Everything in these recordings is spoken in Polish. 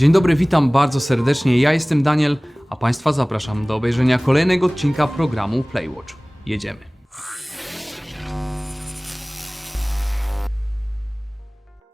Dzień dobry, witam bardzo serdecznie. Ja jestem Daniel, a Państwa zapraszam do obejrzenia kolejnego odcinka programu Playwatch. Jedziemy.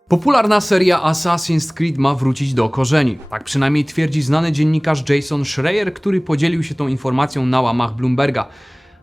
Popularna seria Assassin's Creed ma wrócić do korzeni. Tak przynajmniej twierdzi znany dziennikarz Jason Schreier, który podzielił się tą informacją na łamach Bloomberga.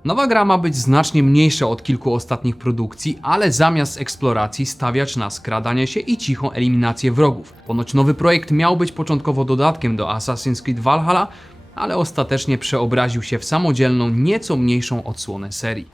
Nowa gra ma być znacznie mniejsza od kilku ostatnich produkcji, ale zamiast eksploracji stawiać na skradanie się i cichą eliminację wrogów. Ponoć nowy projekt miał być początkowo dodatkiem do Assassin's Creed Valhalla, ale ostatecznie przeobraził się w samodzielną, nieco mniejszą odsłonę serii.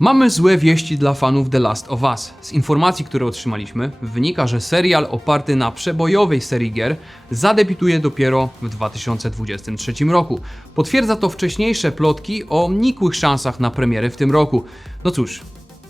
Mamy złe wieści dla fanów The Last of Us. Z informacji, które otrzymaliśmy, wynika, że serial oparty na przebojowej serii gier zadebiutuje dopiero w 2023 roku. Potwierdza to wcześniejsze plotki o nikłych szansach na premierę w tym roku. No cóż,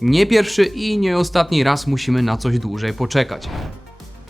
nie pierwszy i nie ostatni raz musimy na coś dłużej poczekać.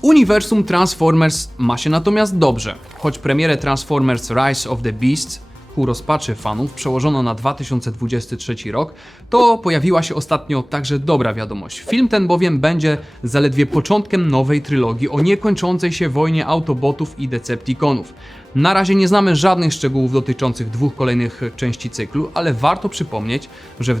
Uniwersum Transformers ma się natomiast dobrze. Choć premierę Transformers Rise of the Beasts ku rozpaczy fanów przełożono na 2023 rok, to pojawiła się ostatnio także dobra wiadomość. Film ten bowiem będzie zaledwie początkiem nowej trylogii o niekończącej się wojnie Autobotów i Decepticonów. Na razie nie znamy żadnych szczegółów dotyczących dwóch kolejnych części cyklu, ale warto przypomnieć, że w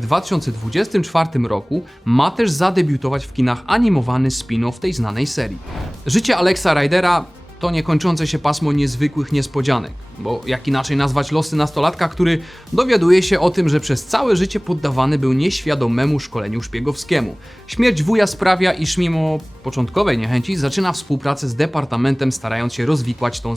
2024 roku ma też zadebiutować w kinach animowany spin-off tej znanej serii. Życie Alexa Rydera to niekończące się pasmo niezwykłych niespodzianek, bo jak inaczej nazwać losy nastolatka, który dowiaduje się o tym, że przez całe życie poddawany był nieświadomemu szkoleniu szpiegowskiemu. Śmierć wuja sprawia, iż mimo początkowej niechęci zaczyna współpracę z departamentem, starając się rozwikłać tą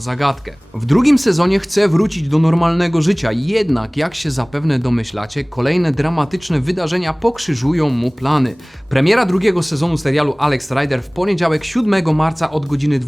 zagadkę. W drugim sezonie chce wrócić do normalnego życia, jednak jak się zapewne domyślacie, kolejne dramatyczne wydarzenia pokrzyżują mu plany. Premiera drugiego sezonu serialu Alex Rider w poniedziałek 7 marca od godziny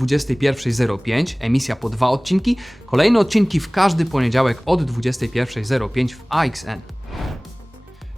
21.05, emisja po dwa odcinki, kolejne odcinki w każdy poniedziałek od 21.05 w AXN.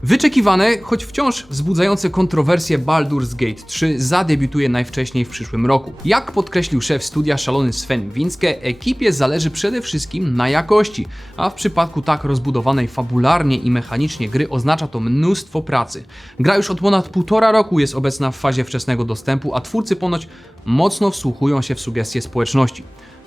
Wyczekiwane, choć wciąż wzbudzające kontrowersje Baldur's Gate 3 zadebiutuje najwcześniej w przyszłym roku. Jak podkreślił szef studia szalony Sven Winske, ekipie zależy przede wszystkim na jakości, a w przypadku tak rozbudowanej fabularnie i mechanicznie gry oznacza to mnóstwo pracy. Gra już od ponad półtora roku jest obecna w fazie wczesnego dostępu, a twórcy ponoć mocno wsłuchują się w sugestie społeczności.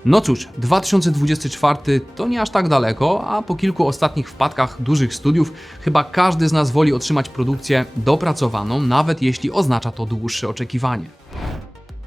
No cóż, 2024 to nie aż tak daleko, a po kilku ostatnich wpadkach dużych studiów chyba każdy z nas woli otrzymać produkcję dopracowaną, nawet jeśli oznacza to dłuższe oczekiwanie.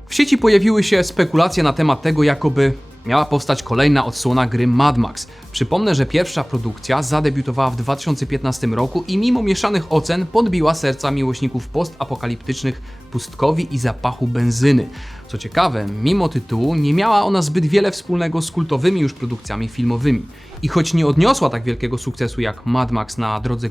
W sieci pojawiły się spekulacje na temat tego, jakoby miała powstać kolejna odsłona gry Mad Max. Przypomnę, że pierwsza produkcja zadebiutowała w 2015 roku i mimo mieszanych ocen podbiła serca miłośników postapokaliptycznych pustkowi i zapachu benzyny. Co ciekawe, mimo tytułu nie miała ona zbyt wiele wspólnego z kultowymi już produkcjami filmowymi. I choć nie odniosła tak wielkiego sukcesu jak Mad Max na Drodze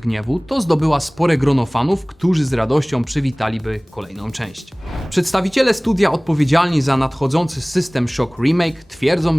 Gniewu, to zdobyła spore grono fanów, którzy z radością przywitaliby kolejną część. Przedstawiciele studia odpowiedzialni za nadchodzący System Shock Remake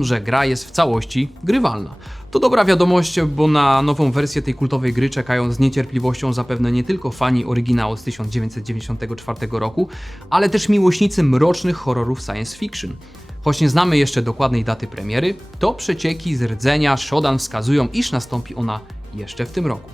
że gra jest w całości grywalna. To dobra wiadomość, bo na nową wersję tej kultowej gry czekają z niecierpliwością zapewne nie tylko fani oryginału z 1994 roku, ale też miłośnicy mrocznych horrorów science fiction. Choć nie znamy jeszcze dokładnej daty premiery, to przecieki z rdzenia Shodan wskazują, iż nastąpi ona jeszcze w tym roku.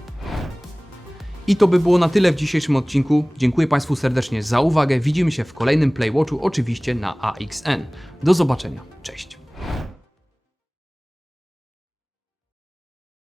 I to by było na tyle w dzisiejszym odcinku. Dziękuję Państwu serdecznie za uwagę. Widzimy się w kolejnym Playwatchu, oczywiście na AXN. Do zobaczenia. Cześć.